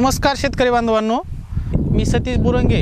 नमस्कार शेतकरी बांधवांनो. मी सतीश बुरंगे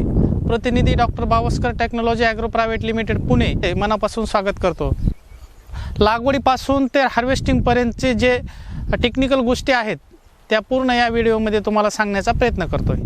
प्रतिनिधी doctor Bawaskar technology agro private limited Pune. मनापासून स्वागत करतो. लागवडीपासून ते हार्वेस्टिंगपर्यंतचे जे टेक्निकल गोष्टी आहेत त्या पूर्ण या व्हिडिओमध्ये तुम्हाला सांगण्याचा प्रयत्न करतो आहे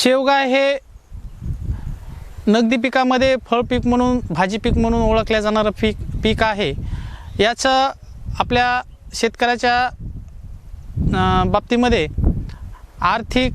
शेवगा हे नगदी पिकामध्ये फळ पीक म्हणून भाजी पीक म्हणून ओळखल्या जाणारं पीक पीक आहे. याचं आपल्या शेतकऱ्याच्या बाबतीमध्ये आर्थिक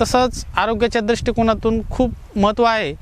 तसंच आरोग्याच्या दृष्टिकोनातून खूप महत्त्व आहे.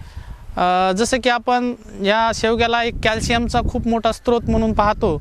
जसं की आपण या शेवग्याला एक कॅल्शियमचा खूप मोठा स्रोत म्हणून पाहतो.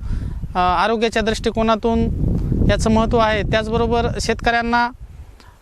आरोग्याच्या दृष्टिकोनातून याचं महत्त्व आहे. त्याचबरोबर शेतकऱ्यांना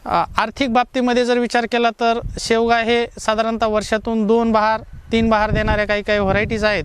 आर्थिक बाबतीमध्ये जर विचार केला तर शेवगा हे साधारणतः वर्षातून दोन बहार तीन बहार देणाऱ्या काही काही व्हरायटीज आहेत.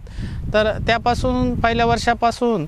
तर त्यापासून पहिल्या वर्षापासून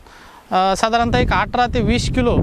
साधारणतः एक अठरा ते वीस किलो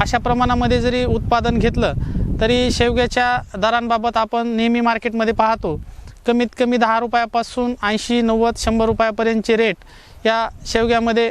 अशा प्रमाणामध्ये जरी उत्पादन घेतलं तरी शेवग्याच्या दरांबाबत आपण नेहमी मार्केटमध्ये पाहतो. कमीत कमी दहा रुपयापासून ऐंशी नव्वद शंभर रुपयापर्यंतचे रेट या शेवग्यामध्ये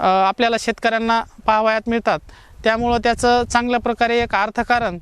आपल्याला शेतकऱ्यांना पाहावयात मिळतात. त्यामुळं त्याचं चांगल्या प्रकारे एक अर्थकारण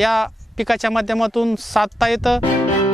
या पिकाच्या माध्यमातून साधता येतं.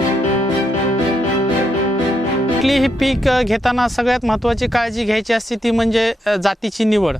कुठली ही पीक घेताना सगळ्यात महत्त्वाची काळजी घ्यायची असते ती म्हणजे जातीची निवड.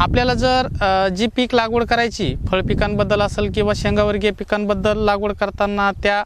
आपल्याला जर जी पीक लागवड करायची फळ पिकांबद्दल असेल किंवा शेंगावर्गीय पिकांबद्दल लागवड करताना त्या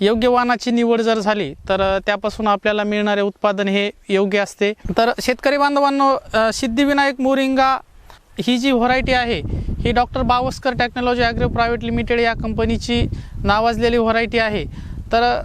योग्य वाहनाची निवड जर झाली तर त्यापासून आपल्याला मिळणारे उत्पादन हे योग्य असते. तर शेतकरी बांधवांनो सिद्धिविनायक मोरिंगा ही जी व्हरायटी आहे ही doctor Bawaskar technology agro private limited या कंपनीची नावाजलेली व्हरायटी आहे. तर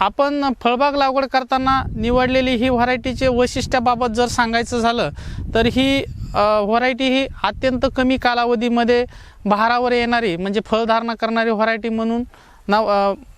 आपण फळबाग लागवड करताना निवडलेली ही व्हरायटीचे वैशिष्ट्याबाबत जर सांगायचं झालं तर ही व्हरायटी ही अत्यंत कमी कालावधीमध्ये बहारावर येणारी म्हणजे फळधारणा करणारी व्हरायटी म्हणून नाव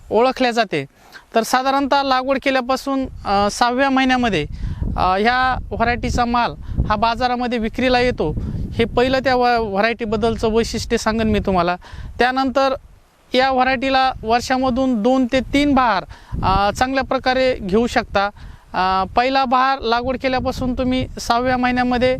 ओळखल्या जाते. तर साधारणतः लागवड केल्यापासून सहाव्या महिन्यामध्ये ह्या व्हरायटीचा माल हा बाजारामध्ये विक्रीला येतो. हे पहिलं त्या व व्हरायटीबद्दलचं वैशिष्ट्य सांगेन मी तुम्हाला. त्यानंतर या व्हरायटीला वर्षामधून दोन ते तीन बहार चांगल्या प्रकारे घेऊ शकता. पहिला बहार लागवड केल्यापासून तुम्ही सहाव्या महिन्यामध्ये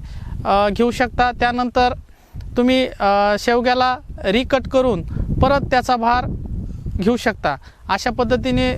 घेऊ शकता. त्यानंतर तुम्ही शेवग्याला रिकट करून परत त्याचा भार घेऊ शकता. अशा पद्धतीने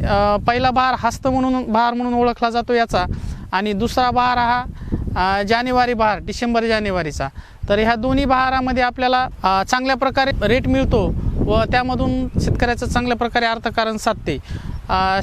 पहिला बहार हस्त म्हणून बहार म्हणून ओळखला जातो याचा. आणि दुसरा बहार हा जानेवारी बहार डिसेंबर जानेवारीचा. तर ह्या दोन्ही बहारामध्ये आपल्याला चांगल्या प्रकारे रेट मिळतो व त्यामधून शेतकऱ्याचं चांगल्या प्रकारे अर्थकारण साधते.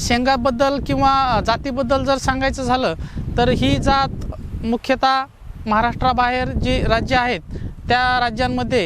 शेंगाबद्दल किंवा जातीबद्दल जर सांगायचं झालं तर ही जात मुख्यतः महाराष्ट्राबाहेर जी राज्य आहेत त्या राज्यांमध्ये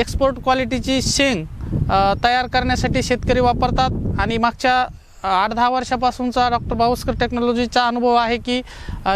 एक्सपोर्ट क्वालिटीची शेंग तयार करण्यासाठी शेतकरी वापरतात आणि मागच्या आठ दहा वर्षापासूनचा डॉक्टर बावस्कर टेक्नॉलॉजीचा अनुभव आहे की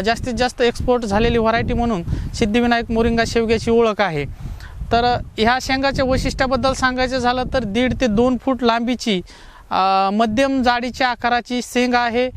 जास्तीत जास्त एक्सपोर्ट झालेली व्हरायटी म्हणून सिद्धिविनायक मोरिंगा शेवग्याची ओळख आहे. तर ह्या शेंगाच्या वैशिष्ट्याबद्दल सांगायचं झालं तर दीड ते दोन फूट लांबीची मध्यम जाडीच्या आकाराची शेंग आहे.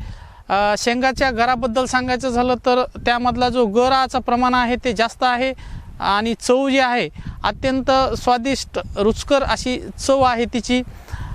शेंगाच्या गराबद्दल सांगायचं झालं तर त्यामधला जो गराचं प्रमाण आहे ते जास्त आहे आणि चव जी आहे अत्यंत स्वादिष्ट रुचकर अशी चव आहे तिची.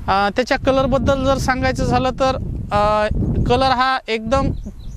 त्याच्या कलरबद्दल जर सांगायचं झालं तर कलर हा एकदम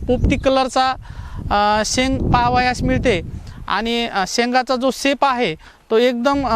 पोपटी कलरचा शेंग पाहावयास मिळते. आणि शेंगाचा जो शेप आहे तो एकदम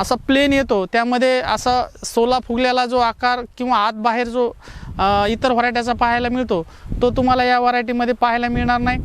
असा प्लेन येतो. त्यामध्ये असा सोला फुगल्याला जो आकार किंवा आत बाहेर जो इतर व्हरायट्याचा पाहायला मिळतो तो तुम्हाला या व्हरायटीमध्ये पाहायला मिळणार नाही.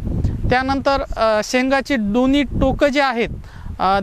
त्यानंतर शेंगाची दोन्ही टोकं जे आहेत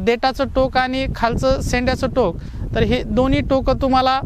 देटाचं टोक आणि खालचं शेंड्याचं टोक तर हे दोन्ही टोकं तुम्हाला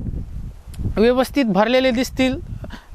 व्यवस्थित भरलेले दिसतील.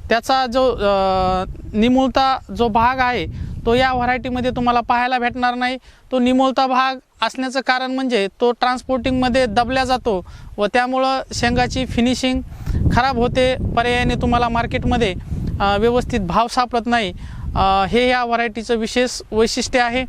त्याचा जो निमुळता जो भाग आहे तो या व्हरायटीमध्ये तुम्हाला पाहायला भेटणार नाही. तो निमुळता भाग असण्याचं कारण म्हणजे तो ट्रान्सपोर्टिंगमध्ये दबल्या जातो व त्यामुळं शेंगाची फिनिशिंग खराब होते पर्यायाने तुम्हाला मार्केटमध्ये व्यवस्थित भाव सापडत नाही. हे या व्हरायटीचं विशेष वैशिष्ट्य आहे.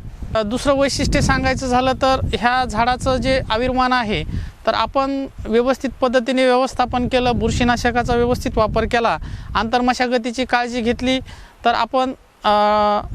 दुसरं वैशिष्ट्य सांगायचं झालं तर ह्या झाडाचं जे आविर्मान आहे तर आपण व्यवस्थित पद्धतीने व्यवस्थापन केलं बुरशीनाशकाचा व्यवस्थित वापर केला आंतरमशागतीची काळजी घेतली तर आपण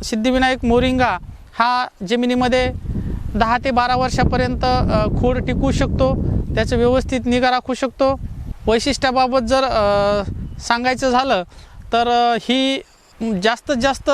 सिद्धिविनायक मोरिंगा हा जमिनीमध्ये दहा ते बारा वर्षापर्यंत खोड टिकू शकतो त्याचं व्यवस्थित निगा राखू शकतो. वैशिष्ट्याबाबत जर सांगायचं झालं तर ही जास्तीत जास्त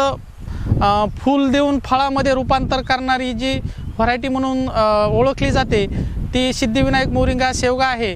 फूल देऊन फळामध्ये रूपांतर करणारी जी व्हरायटी म्हणून ओळखली जाते ती सिद्धिविनायक मोरिंगा शेवगा आहे.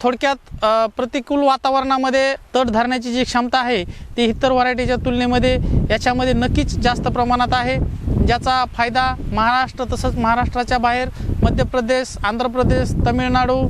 थोडक्यात प्रतिकूल वातावरणामध्ये तट धरण्याची जी क्षमता आहे ती इतर व्हरायटीच्या तुलनेमध्ये याच्यामध्ये नक्कीच जास्त प्रमाणात आहे. ज्याचा फायदा महाराष्ट्र तसंच महाराष्ट्राच्या बाहेर मध्य प्रदेश आंध्र प्रदेश तमिळनाडू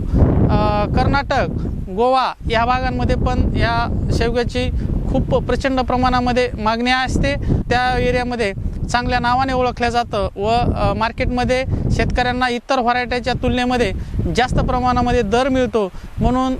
कर्नाटक गोवा या भागांमध्ये पण या शेवग्याची खूप प्रचंड प्रमाणामध्ये मागणी असते. त्या एरियामध्ये चांगल्या नावाने ओळखलं जातं व मार्केटमध्ये शेतकऱ्यांना इतर व्हरायटीच्या तुलनेमध्ये जास्त प्रमाणामध्ये दर मिळतो. म्हणून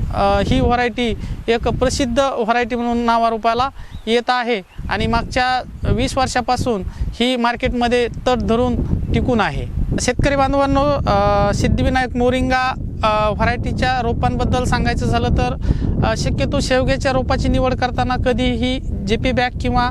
ही व्हरायटी एक प्रसिद्ध व्हरायटी म्हणून नावारूपाला येत आहे आणि मागच्या वीस वर्षापासून ही मार्केटमध्ये तट धरून टिकून आहे. शेतकरी बांधवांनो सिद्धिविनायक मोरिंगा व्हरायटीच्या रोपांबद्दल सांगायचं झालं तर शक्यतो शेवग्याच्या रोपाची निवड करताना कधीही जे पी बॅग किंवा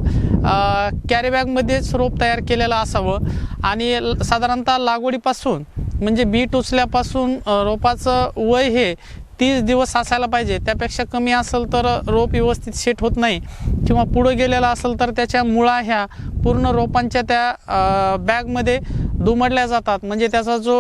कॅरी बॅगमध्येच रोप तयार केलेलं असावं. आणि साधारणतः लागवडीपासून म्हणजे बी टोचल्यापासून रोपाचं वय हे तीस दिवस असायला पाहिजे. त्यापेक्षा कमी असेल तर रोप व्यवस्थित सेट होत नाही. किंवा पुढं गेलेलं असेल तर त्याच्या मुळा ह्या पूर्ण रोपांच्या त्या बॅगमध्ये दुमडल्या जातात. म्हणजे त्याचा जो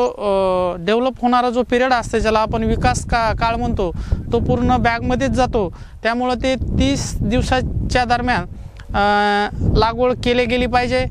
डेव्हलप होणारा जो पिरियड असते ज्याला आपण विकास का काळ म्हणतो तो पूर्ण बॅगमध्येच जातो. त्यामुळं ते तीस दिवसाच्या दरम्यान लागवड केली गेली पाहिजे.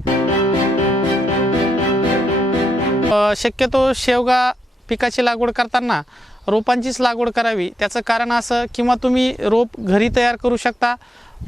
शक्यतो शेवगा पिकाची लागवड करताना रोपांचीच लागवड करावी. त्याचं कारण असं किंवा तुम्ही रोप घरी तयार करू शकता.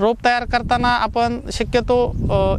रोप तयार करताना आपण शक्यतो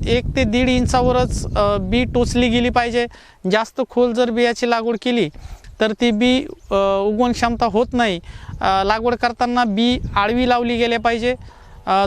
एक ते दीड इंचावरच बी टोचली गेली पाहिजे. जास्त खोल जर बियाची लागवड केली तर ती बी उगवण क्षमता होत नाही. लागवड करताना बी आळवी लावली गेल्या पाहिजे.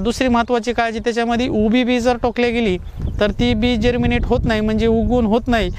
दुसरी महत्त्वाची काळजी त्याच्यामध्ये उभी बी जर टोकल्या गेली तर ती बी जर्मिनेट होत नाही म्हणजे उगवून होत नाही.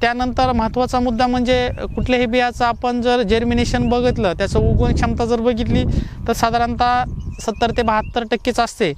त्यानंतर महत्त्वाचा मुद्दा म्हणजे कुठल्याही बियाचं आपण जर जर्मिनेशन बघितलं त्याचं उगवण क्षमता जर बघितली तर साधारणतः सत्तर ते बहात्तर टक्केच असते.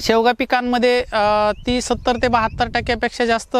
शेवगा पिकांमध्ये ती सत्तर ते बहात्तर टक्क्यापेक्षा जास्त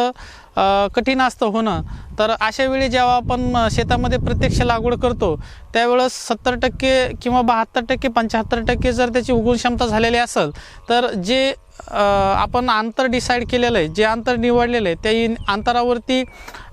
कठीण असतं होणं. तर अशा वेळी जेव्हा आपण शेतामध्ये प्रत्यक्ष लागवड करतो त्यावेळेस सत्तर टक्के किंवा बहात्तर टक्के पंच्याहत्तर टक्के जर त्याची उगवण क्षमता झालेली असेल तर जे आपण अंतर डिसाईड केलेलं आहे जे अंतर निवडलेलं आहे त्या इन- अंतरावरती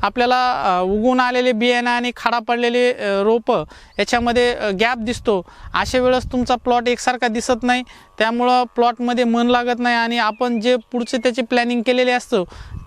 आपल्याला उगून आलेले बियाणं आणि खाडा पडलेले रोपं याच्यामध्ये गॅप दिसतो. अशा वेळेस तुमचा प्लॉट एकसारखा दिसत नाही. त्यामुळं प्लॉटमध्ये मन लागत नाही आणि आपण जे पुढचे त्याचे प्लॅनिंग केलेले असतं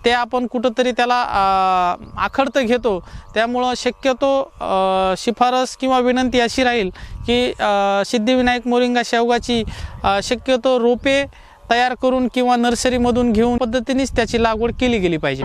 ते आपण कुठंतरी त्याला आखडतं घेतो. त्यामुळं शक्यतो शिफारस किंवा विनंती अशी राहील की सिद्धिविनायक मोरिंगा शेवगाची शक्यतो रोपे तयार करून किंवा नर्सरीमधून घेऊन पद्धतीनेच त्याची लागवड केली गेली पाहिजे.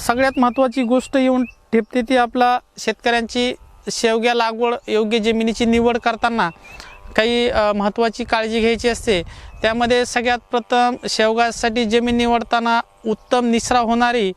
सगळ्यात महत्त्वाची गोष्ट येऊन ठेपते ती आपला शेतकऱ्यांची शेवग्या लागवड योग्य जमिनीची निवड करताना काही महत्त्वाची काळजी घ्यायची असते. त्यामध्ये सगळ्यात प्रथम शेवगासाठी जमीन निवडताना उत्तम निसरा होणारी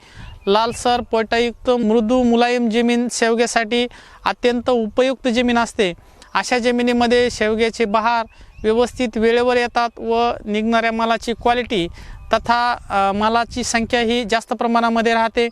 लालसर पोटायुक्त मृदू मुलायम जमीन शेवग्यासाठी अत्यंत उपयुक्त जमीन असते. अशा जमिनीमध्ये शेवग्याचे बहार व्यवस्थित वेळेवर येतात व निघणाऱ्या मालाची क्वालिटी तथा मालाची संख्या ही जास्त प्रमाणामध्ये राहते.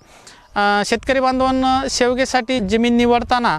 शेतकरी बांधवांना शेवगेसाठी जमीन निवडताना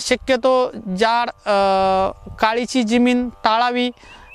शक्यतो जाड काळीची जमीन टाळावी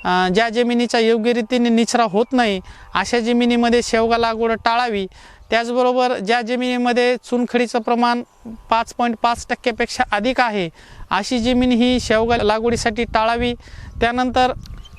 ज्या जमिनीचा योग्य रीतीने निचरा होत नाही अशा जमिनीमध्ये शेवगा लागवड टाळावी. त्याचबरोबर ज्या जमिनीमध्ये चुनखडीचं प्रमाण पाच पॉईंट पाच टक्क्यापेक्षा अधिक आहे अशी जमीन ही शेवगा लागवडीसाठी टाळावी. त्यानंतर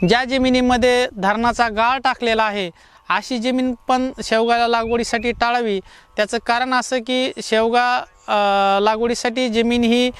ज्या जमिनीमध्ये धरणाचा गाळ टाकलेला आहे अशी जमीन पण शेवगाला लागवडीसाठी टाळावी. त्याचं कारण असं की शेवगा लागवडीसाठी जमीन ही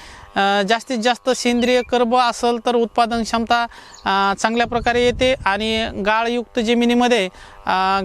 जास्तीत जास्त सेंद्रिय कर्ब असेल तर उत्पादन क्षमता चांगल्या प्रकारे येते आणि गाळयुक्त जमिनीमध्ये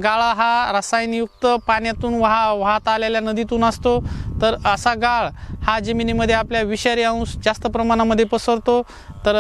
गाळा हा रसायनयुक्त पाण्यातून वाहा वाहत आलेल्या नदीतून असतो. तर असा गाळ हा जमिनीमध्ये आपल्या विषारी अंश जास्त प्रमाणामध्ये पसरतो. तर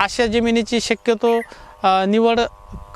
अशा जमिनीची शक्यतो निवड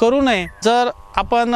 करू नये. जर आपण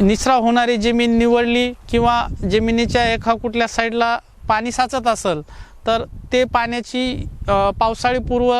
निचरा होणारी जमीन निवडली किंवा जमिनीच्या एका कुठल्या साईडला पाणी साचत असेल तर ते पाण्याची पावसाळी पावसाळीपूर्व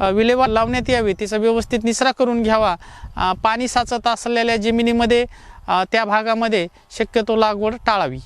अ, विल्हेवाट लावण्यात यावी. तिचा व्यवस्थित निचरा करून घ्यावा. पाणी साचत असलेल्या जमिनीमध्ये त्या भागामध्ये शक्यतो लागवड टाळावी.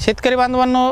शेतकरी बांधवांनो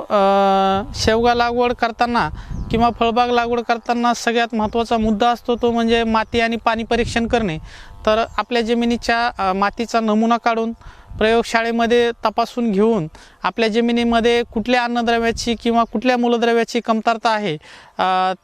शेवगा लागवड करताना किंवा फळबाग लागवड करताना सगळ्यात महत्त्वाचा मुद्दा असतो तो म्हणजे माती आणि पाणी परीक्षण करणे. तर आपल्या जमिनीच्या मातीचा नमुना काढून प्रयोगशाळेमध्ये तपासून घेऊन आपल्या जमिनीमध्ये कुठल्या अन्नद्रव्याची किंवा कुठल्या मूलद्रव्याची कमतरता आहे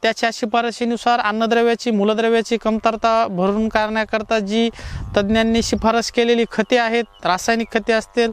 त्याच्या शिफारशीनुसार अन्नद्रव्याची मूलद्रव्याची कमतरता भरून काढण्याकरता जी तज्ज्ञांनी शिफारस केलेली खते आहेत रासायनिक खते असतील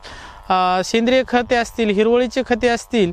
सेंद्रिय खते असतील हिरवळीची खते असतील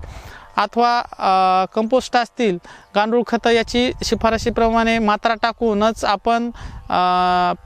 अथवा कंपोस्ट असतील गांडूळ खतं याची शिफारशीप्रमाणे मात्रा टाकूनच आपण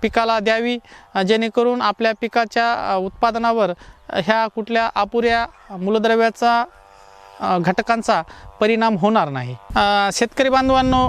पिकाला द्यावी जेणेकरून आपल्या पिकाच्या उत्पादनावर ह्या कुठल्या अपुऱ्या मूलद्रव्याचा घटकांचा परिणाम होणार नाही. शेतकरी बांधवांनो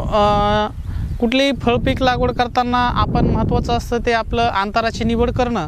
कुठलीही फळपीक लागवड करताना आपण महत्त्वाचं असतं ते आपलं अंतराची निवड करणं.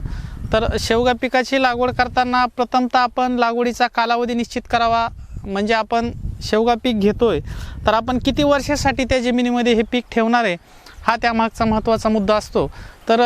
तर शेवगा पिकाची लागवड करताना प्रथमतः आपण लागवडीचा कालावधी निश्चित करावा म्हणजे आपण शेवगा पीक घेतोय तर आपण किती वर्षासाठी त्या जमिनीमध्ये हे पीक ठेवणार आहे हा त्यामागचा महत्त्वाचा मुद्दा असतो. तर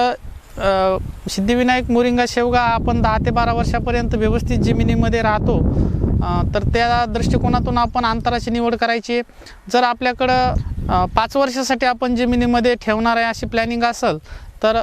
सिद्धिविनायक मोरिंगा शेवगा आपण दहा ते बारा वर्षापर्यंत व्यवस्थित जमिनीमध्ये राहतो. तर त्या दृष्टिकोनातून आपण अंतराची निवड करायची जर आपल्याकडं पाच वर्षासाठी आपण जमिनीमध्ये ठेवणार आहे अशी प्लॅनिंग असेल तर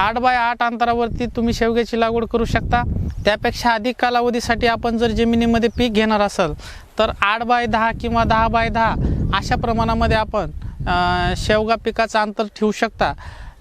आठ बाय आठ अंतरावरती तुम्ही शेवग्याची लागवड करू शकता. त्यापेक्षा अधिक कालावधीसाठी आपण जर जमिनीमध्ये पीक घेणार असाल तर आठ बाय दहा किंवा दहा बाय दहा अशा प्रमाणामध्ये आपण शेवगा पिकाचं अंतर ठेवू शकता.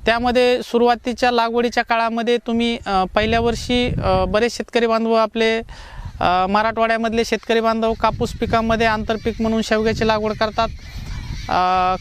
त्यामध्ये सुरुवातीच्या लागवडीच्या काळामध्ये तुम्ही पहिल्या वर्षी बरेच शेतकरी बांधव आपले मराठवाड्यामधले शेतकरी बांधव कापूस पिकामध्ये आंतरपीक म्हणून शेवग्याची लागवड करतात.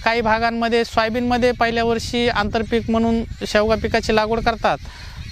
काही भागांमध्ये सोयाबीनमध्ये पहिल्या वर्षी आंतरपीक म्हणून शेवगा पिकाची लागवड करतात.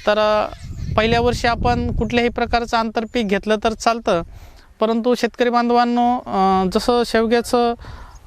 तर पहिल्या वर्षी आपण कुठल्याही प्रकारचं आंतरपीक घेतलं तर चालतं. परंतु शेतकरी बांधवांनो जसं शेवग्याचं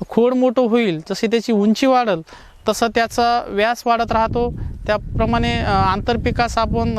खोड मोठं होईल जशी त्याची उंची वाढेल तसं त्याचा व्यास वाढत राहतो. त्याप्रमाणे आंतरपिकास आपण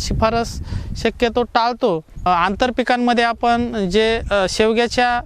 शिफारस शक्यतो टाळतो. आंतरपिकांमध्ये आपण जे शेवग्याच्या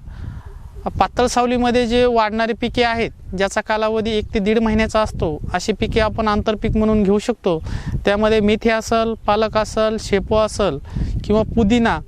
पातळ सावलीमध्ये जे वाढणारे पिके आहेत ज्याचा कालावधी एक ते दीड महिन्याचा असतो अशी पिके आपण आंतरपीक म्हणून घेऊ शकतो. त्यामध्ये मेथी असल पालक असल शेपो असल किंवा पुदिना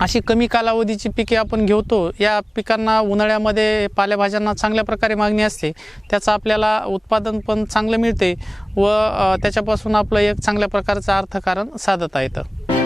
अशी कमी कालावधीची पिके आपण घेतो. या पिकांना उन्हाळ्यामध्ये पालेभाज्यांना चांगल्या प्रकारे मागणी असते. त्याचं आपल्याला उत्पादन पण चांगलं मिळते व त्याच्यापासून आपलं एक चांगल्या प्रकारचं अर्थकारण साधता येतं.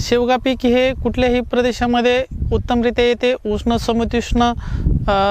शेवगा पीक हे कुठल्याही प्रदेशामध्ये उत्तमरित्या येते. उष्ण समतीष्ण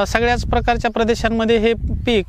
सगळ्याच प्रकारच्या प्रदेशांमध्ये हे पीक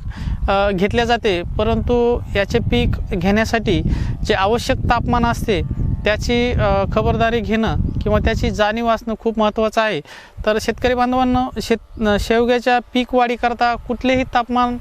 घेतले जाते. परंतु याचे पीक घेण्यासाठी जे आवश्यक तापमान असते त्याची खबरदारी घेणं किंवा त्याची जाणीव असणं खूप महत्त्वाचं आहे. तर शेतकरी बांधवांना शेत शेवग्याच्या पीक वाढीकरता कुठलेही तापमान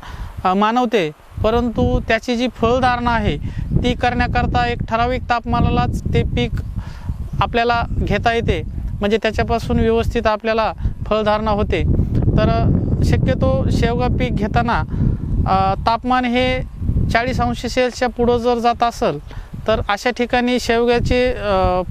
मानवते परंतु त्याची जी फळधारणा आहे ती करण्याकरता एक ठराविक तापमानालाच ते पीक आपल्याला घेता येते म्हणजे त्याच्यापासून व्यवस्थित आपल्याला फळधारणा होते. तर शक्यतो शेवगा पीक घेताना तापमान हे चाळीस अंश सेल्सच्या पुढं जर जात असेल तर अशा ठिकाणी शेवग्याची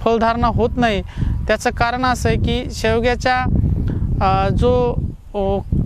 फळधारणा होत नाही. त्याचं कारण असं आहे की शेवग्याच्या जो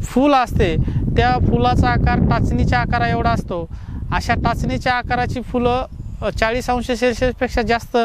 फूल असते त्या फुलाचा आकार टाचणीच्या आकारा एवढा असतो. अशा टाचणीच्या आकाराची फुलं चाळीस अंश सेल्सिअसपेक्षा जास्त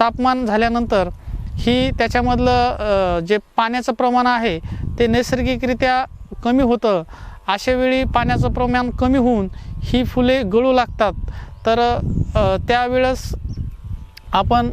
तापमान झाल्यानंतर ही त्याच्यामधलं जे पाण्याचं प्रमाण आहे ते नैसर्गिकरित्या कमी होतं. अशावेळी पाण्याचं प्रमाण कमी होऊन ही फुले गळू लागतात. तर त्यावेळेस आपण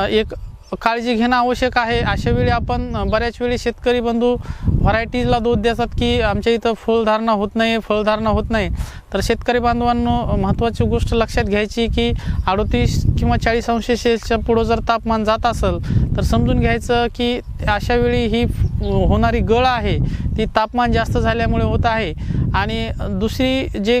एक काळजी घेणं आवश्यक आहे. अशा वेळी आपण बऱ्याच वेळी शेतकरी बंधू व्हरायटीजला दोष देतात की आमच्या इथं फुलधारणा होत नाही फळधारणा होत नाही. तर शेतकरी बांधवांनो महत्त्वाची गोष्ट लक्षात घ्यायची की अडतीस किंवा चाळीस अंश सेल्सच्या पुढं जर तापमान जात असेल तर समजून घ्यायचं की अशा वेळी ही होणारी गळ आहे ती तापमान जास्त झाल्यामुळे होत आहे. आणि दुसरी जे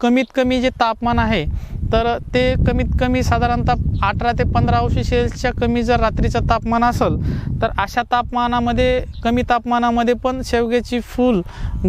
कमीत कमी जे तापमान आहे तर ते कमीत कमी साधारणतः अठरा ते पंधरा अंश सेल्सच्या कमी जर रात्रीचं तापमान असेल तर अशा तापमानामध्ये कमी तापमानामध्ये पण शेवग्याची फूल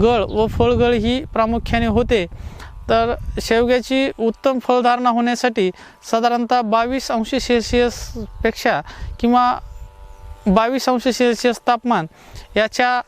गळ व फळगळ ही प्रामुख्याने होते. तर शेवग्याची उत्तम फळधारणा होण्यासाठी साधारणतः बावीस अंश सेल्सिअसपेक्षा किंवा बावीस अंश सेल्सिअस तापमान याच्या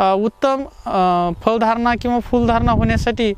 उत्तम फलधारणा फळधारणा किंवा फुलधारणा होण्यासाठी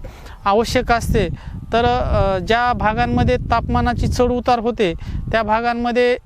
आवश्यक असते. तर ज्या भागांमध्ये तापमानाची चढ उतार होते त्या भागांमध्ये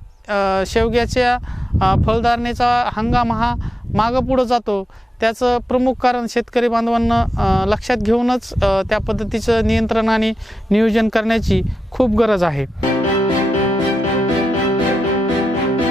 शेवग्याच्या फलधारणेचा फळधारणेचा हंगाम हा मागं पुढं जातो. त्याचं प्रमुख कारण शेतकरी बांधवांना लक्षात घेऊनच त्या पद्धतीचं नियंत्रण आणि नियोजन करण्याची खूप गरज आहे.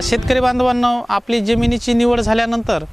शेतकरी बांधवांना आपली जमिनीची निवड झाल्यानंतर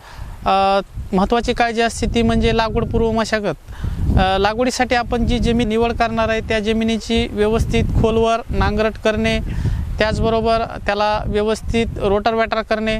महत्त्वाची काळजी असते ती म्हणजे लागवडपूर्व मशागत. लागवडीसाठी आपण जी जमीन निवड करणार आहे त्या जमिनीची व्यवस्थित खोलवर नांगरट करणे त्याचबरोबर त्याला व्यवस्थित रोटर वॅटर करणे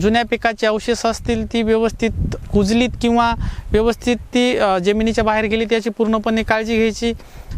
जुन्या पिकाचे अवशेष असतील ती व्यवस्थित कुजलीत किंवा व्यवस्थित ती जमिनीच्या बाहेर गेली त्याची पूर्णपणे काळजी घ्यायची.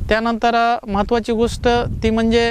त्यानंतर महत्त्वाची गोष्ट ती म्हणजे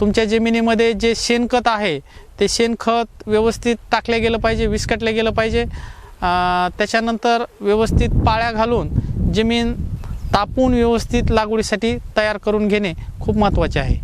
तुमच्या जमिनीमध्ये जे शेणखत आहे ते शेणखत व्यवस्थित टाकलं गेलं पाहिजे विस्कटलं गेलं पाहिजे. त्याच्यानंतर व्यवस्थित पाळ्या घालून जमीन तापून व्यवस्थित लागवडीसाठी तयार करून घेणे खूप महत्त्वाचे आहे.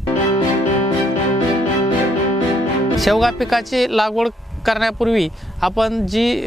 शेवगा पिकाची लागवड करण्यापूर्वी आपण जी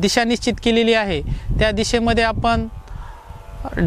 दिशा निश्चित केलेली आहे त्या दिशेमध्ये आपण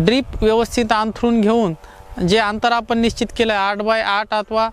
ड्रीप व्यवस्थित अंथरून घेऊन जे अंतर आपण निश्चित केलं आहे आठ बाय आठ अथवा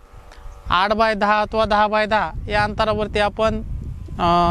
आठ बाय दहा अथवा दहा बाय दहा या अंतरावरती आपण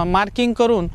मार्किंग करून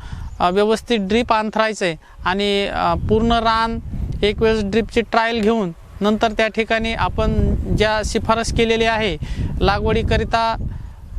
व्यवस्थित ड्रीप अंथरायचं आहे आणि पूर्ण रान एक वेळेस ड्रीपची ट्रायल घेऊन नंतर त्या ठिकाणी आपण ज्या शिफारस केलेली आहे लागवडीकरिता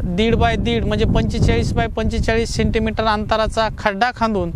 दीड बाय दीड म्हणजे पंचेचाळीस बाय पंचेचाळीस सेंटीमीटर अंतराचा खड्डा खांदून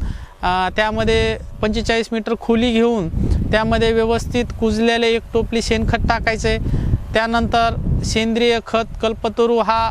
त्यामध्ये पंचेचाळीस मीटर खोली घेऊन त्यामध्ये व्यवस्थित कुजलेले एक टोपली शेणखत टाकायचं आहे त्यानंतर सेंद्रिय खत कल्पतरू हा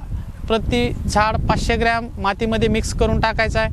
प्रति झाड पाचशे ग्रॅम मातीमध्ये मिक्स करून टाकायचा आहे.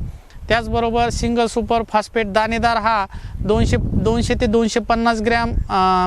त्याचबरोबर सिंगल सुपर फॉस्फेट दाणेदार हा दोनशे दोनशे ते दोनशे पन्नास ग्रॅम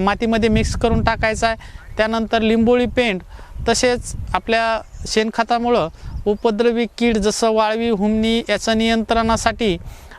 मातीमध्ये मिक्स करून टाकायचा आहे. त्यानंतर लिंबोळी पेंट तसेच आपल्या शेणखतामुळं उपद्रवी कीड जसं वाळवी हुमणी याचं नियंत्रणासाठी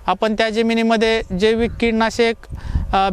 आपण त्या जमिनीमध्ये जैविक कीडनाशक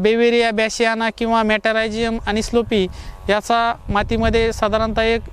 बेवेरिया बॅशियाना किंवा मॅटरायझियम आणि स्लोपी याचा मातीमध्ये साधारणतः एक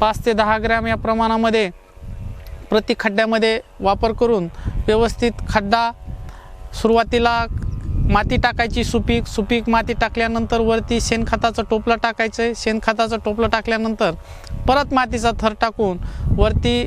पाच ते दहा ग्रॅम या प्रमाणामध्ये प्रति खड्ड्यामध्ये वापर करून व्यवस्थित खड्डा सुरुवातीला माती टाकायची सुपीक सुपीक माती टाकल्यानंतर वरती शेणखताचं टोपलं टाकायचं आहे शेणखताचं टोपलं टाकल्यानंतर परत मातीचा थर टाकून वरती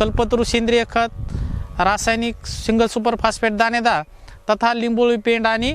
कल्पतरू सेंद्रिय खत रासायनिक सिंगल सुपर फॉस्फेट दाणेदार तथा लिंबोळी पेंड आणि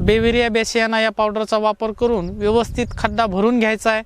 बेविरिया बेसियाना या पावडरचा वापर करून व्यवस्थित खड्डा भरून घ्यायचा आहे.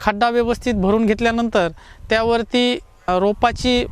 खड्डा व्यवस्थित भरून घेतल्यानंतर त्यावरती रोपाची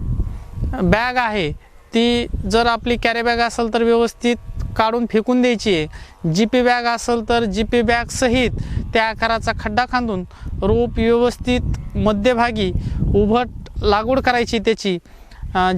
बॅग आहे ती जर आपली कॅरी बॅग असेल तर व्यवस्थित काढून फेकून द्यायची आहे. जी पी बॅग असेल तर जी पी बॅगसहित त्या आकाराचा खड्डा खांदून रोप व्यवस्थित मध्यभागी उभट लागवड करायची त्याची.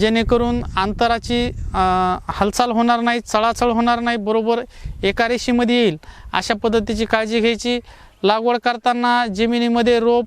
जेणेकरून अंतराची हालचाल होणार नाही चळाचळ होणार नाही बरोबर एका रेषेमध्ये येईल. अशा पद्धतीची काळजी घ्यायची. लागवड करताना जमिनीमध्ये रोप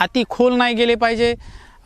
अति खोल नाही गेले पाहिजे.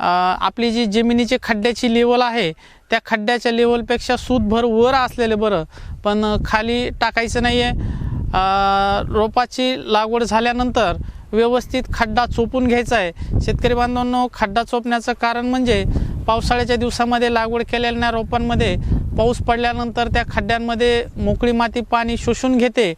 आपली जी जमिनीची खड्ड्याची लेवल आहे त्या खड्ड्याच्या लेवलपेक्षा सूतभर वर असलेलं बरं. पण खाली टाकायचं नाही आहे रोपाची लागवड झाल्यानंतर व्यवस्थित खड्डा चोपून घ्यायचा आहे. शेतकरी बांधवांनो खड्डा चोपण्याचं कारण म्हणजे पावसाळ्याच्या दिवसामध्ये लागवड केलेल्या रोपांमध्ये पाऊस पडल्यानंतर त्या खड्ड्यांमध्ये मोकळी माती पाणी शोषून घेते.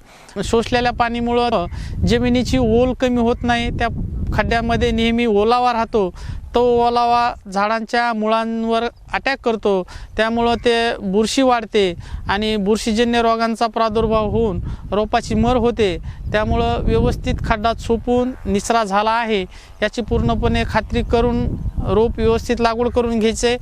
शोषलेल्या पाणीमुळं जमिनीची ओल कमी होत नाही. त्या खड्ड्यामध्ये नेहमी ओलावा राहतो. तो ओलावा झाडांच्या मुळांवर अटॅक करतो. त्यामुळं ते बुरशी वाढते आणि बुरशीजन्य रोगांचा प्रादुर्भाव होऊन रोपाची मर होते. त्यामुळं व्यवस्थित खड्डा चोपून निचरा झाला आहे याची पूर्णपणे खात्री करून रोप व्यवस्थित लागवड करून घ्यायचे.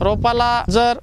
रोपाला जर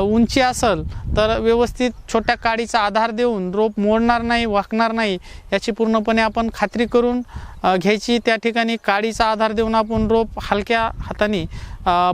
उंची असेल तर व्यवस्थित छोट्या काडीचा आधार देऊन रोप मोडणार नाही वाकणार नाही याची पूर्णपणे आपण खात्री करून घ्यायची. त्या ठिकाणी काडीचा आधार देऊन आपण रोप हलक्या हाताने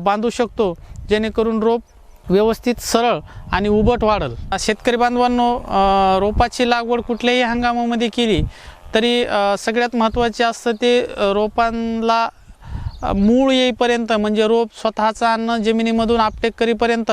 बांधू शकतो जेणेकरून रोप व्यवस्थित सरळ आणि उबट वाढल. शेतकरी बांधवांनो रोपाची लागवड कुठल्याही हंगामामध्ये केली तरी सगळ्यात महत्त्वाचे असतं ते रोपांना मूळ येईपर्यंत म्हणजे रोप स्वतःचा अन्न जमिनीमधून आपटेक करीपर्यंत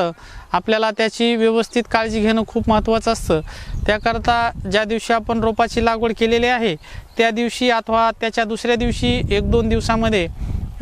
आपल्याला त्याची व्यवस्थित काळजी घेणं खूप महत्त्वाचं असतं. त्याकरता ज्या दिवशी आपण रोपाची लागवड केलेली आहे त्या दिवशी अथवा त्याच्या दुसऱ्या दिवशी एक दोन दिवसामध्ये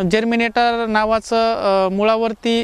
जर्मिनेटर नावाचं मुळावरती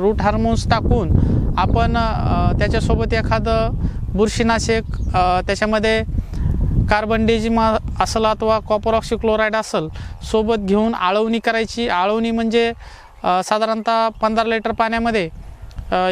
रूट हार्मोन्स टाकून आपण त्याच्यासोबत एखादं बुरशीनाशक त्याच्यामध्ये कार्बन डेजिमा असेल अथवा कॉपर ऑक्सिक्लोराईड असेल सोबत घेऊन आळवणी करायची. आळवणी म्हणजे साधारणतः पंधरा लिटर पाण्यामध्ये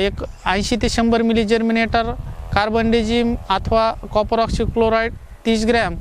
एक ऐंशी ते शंभर मिली जर्मिनेटर कार्बन डेजिम अथवा कॉपर ऑक्सिक्लोराईड तीस ग्रॅम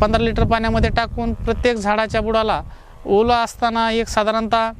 पंधरा लिटर पाण्यामध्ये टाकून प्रत्येक झाडाच्या बुडाला ओलं असताना एक साधारणतः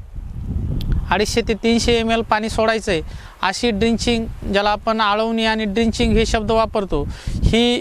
अडीचशे ते तीनशे एम एल पाणी सोडायचं आहे अशी ड्रिंचिंग ज्याला आपण आळवणी आणि ड्रिंचिंग हे शब्द वापरतो ही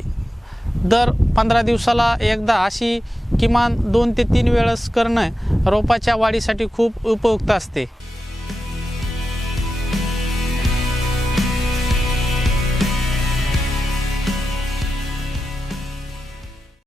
दर पंधरा दिवसाला एकदा अशी किमान दोन ते तीन वेळेस करणं रोपाच्या वाढीसाठी खूप उपयुक्त असते.